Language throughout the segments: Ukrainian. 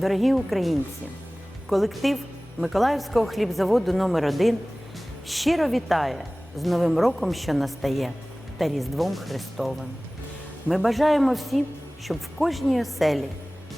Дорогі українці, колектив Миколаївського хлібзаводу номер 1 щиро вітає з Новим роком, що настає, та Різдвом Христовим. Ми бажаємо всім, щоб в кожній оселі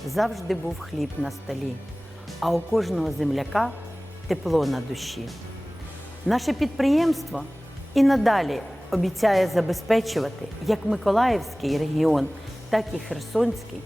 завжди був хліб на столі, а у кожного земляка тепло на душі. Наше підприємство і надалі обіцяє забезпечувати як Миколаївський регіон, так і Херсонський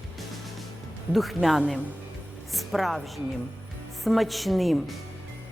духмяним, справжнім, смачним,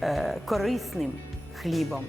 е, корисним хлібом.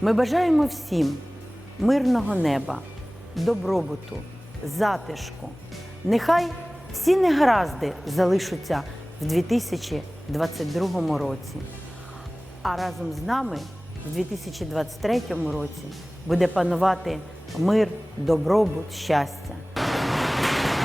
Ми бажаємо всім мирного неба, добробуту, затишку. Нехай всі негаразди залишаться в 2022 році. А разом з нами в 2023 році буде панувати мир, добробут, щастя.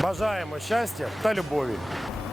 Бажаємо щастя та любові.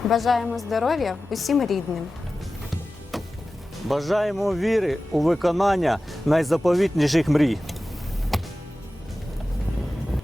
Бажаємо здоров'я усім рідним. Бажаємо віри у виконання найзаповітніших мрій.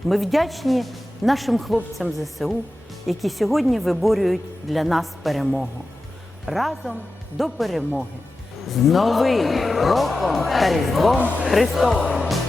Ми вдячні нашим хлопцям ЗСУ, які сьогодні виборюють для нас перемогу. Разом до перемоги! З Новим роком та Різдвом Христовим!